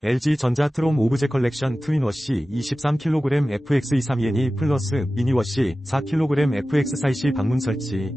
LG전자 트롬 오브제 컬렉션 트윈워시 23kg FX232NE 플러스 미니워시 4kg FX4C 방문 설치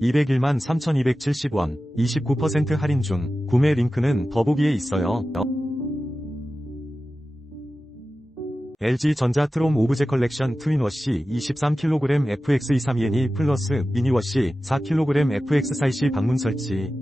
201만 3270원 29% 할인 중 구매 링크는 더보기에 있어요. LG전자 트롬 오브제 컬렉션 트윈워시 23kg FX232NE 플러스 미니워시 4kg FX4C 방문 설치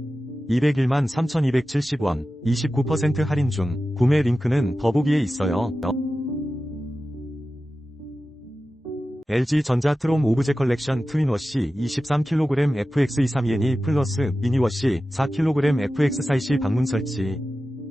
201만 3270원 29% 할인 중 구매 링크는 더보기에 있어요. LG전자 트롬 오브제 컬렉션 트윈워시 23kg FX232NE 플러스 미니워시 4kg FX4C 방문 설치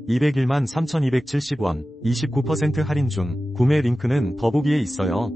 201만 3270원 29% 할인 중 구매 링크는 더보기에 있어요.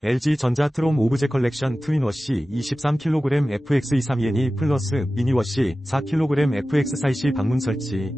LG전자 트롬 오브제 컬렉션 트윈워시 23kg FX232NE 플러스 미니워시 4kg FX4C 방문 설치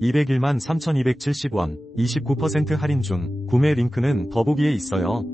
201만 3270원 29% 할인 중 구매 링크는 더보기에 있어요.